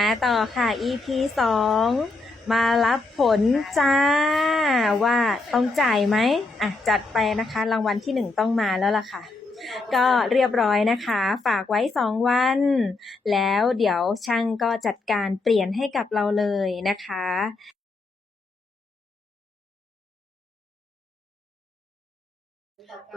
มาต่อค่ะ EP 2 มารับผลจ้า ว่าต้องจ่ายไหมอะจัดไปนะคะ รางวัลที่ 1 ต้องมาแล้วล่ะค่ะ ก็เรียบร้อยนะคะ ฝากไว้ 2 วัน แล้วเดี๋ยวช่างก็จัดการเปลี่ยนให้กับเราเลยนะคะ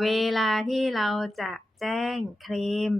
เวลาที่เราจะแจ้งเคลม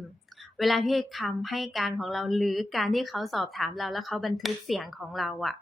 เวลาที่คำให้การของเราหรือการที่เขาสอบถามเราแล้วเขาบันทึกเสียงของเราอะ่ะ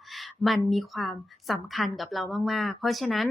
มันมีความสำคัญกับเรามาก ๆ เพราะฉะนั้น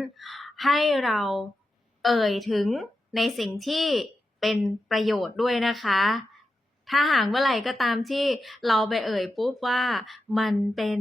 ให้เราเอ่ยถึงในสิ่งที่เป็นประโยชน์ด้วยนะคะ ถ้าห่ากเมื่อไหร่ก็ตามที่เราไปเอ่ยปุ๊บว่ามันเป็น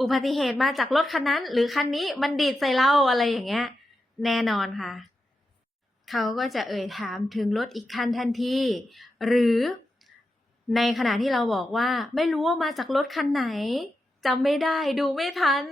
อุบัติเหตุมาจากรถคันนั้น หรือคันนี้มันดีดใส่เราอะไรอย่างเงี้ย แน่นอนค่ะ เขาก็จะเอ่ยถามถึงรถอีกคันทันทีหรือ ในขณะที่เราบอกว่าไม่รู้ว่ามาจากรถคันไหนจำไม่ได้ดูไม่ทัน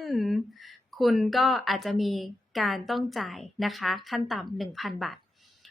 คุณก็อาจจะมีการต้องจ่ายนะคะ ขั้นต่ำหนึ่งพันบาท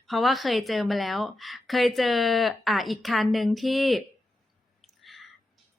เพราะว่าเคยเจอมาแล้ว เคยเจออ่าอีกคันหนึ่งที่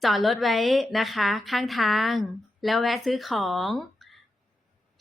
จอดรถไว้นะคะ ข้างทางแล้วแวะซื้อของ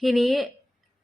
ทีนี้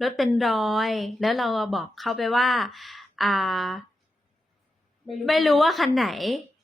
รถเป็นรอย แล้วเราบอกเข้าไปว่า อ่า ไม่รู้ว่าคันไหน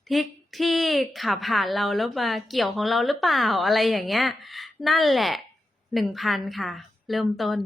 ที่ ที่ขับผ่านเราแล้วมาเกี่ยวของเราหรือเปล่าอะไรอย่างเงี้ย นั่นแหละหนึ่งพันค่ะ เริ่มต้น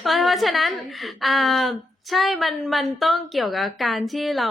เพราะเพราะฉะนั้นอ่าใช่มันมันต้องเกี่ยวกับการที่เรา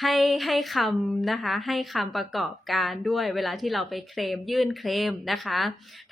ให้ให้คำนะคะ ให้คำประกอบการด้วยเวลาที่เราไปเคลมยื่นเคลมนะคะ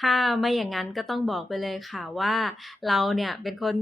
ถ้าไม่อย่างนั้นก็ต้องบอกไปเลยค่ะว่าเราเนี่ยเป็นคน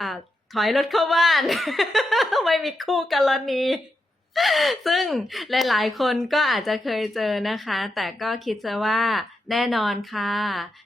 อ่า ถอยรถเข้าบ้าน ไม่มีคู่กรณี ซึ่งหลาย ๆ คนก็อาจจะเคยเจอนะคะ แต่ก็คิดซะว่าแน่นอนค่ะ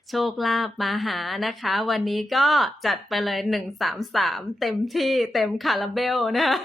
โชคลาภมาหานะคะ วันนี้ก็จัดไปเลยหนึ่งสามสามเต็มที่เต็มคาราเบลนะคะ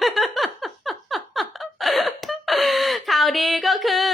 ข่าวดีก็คือ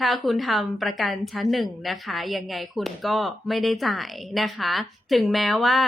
ถ้าคุณทำประกันชั้นหนึ่งนะคะ ยังไงคุณก็ไม่ได้จ่ายนะคะ ถึงแม้ว่า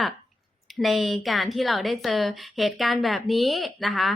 ในการที่เราได้เจอเหตุการณ์แบบนี้นะคะ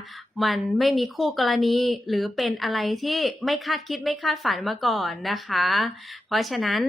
มันไม่มีคู่กรณีหรือเป็นอะไรที่ไม่คาดคิดไม่คาดฝันมาก่อนนะคะ เพราะฉะนั้น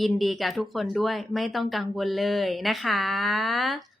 ยินดีกับทุกคนด้วยไม่ต้องกังวลเลยนะคะ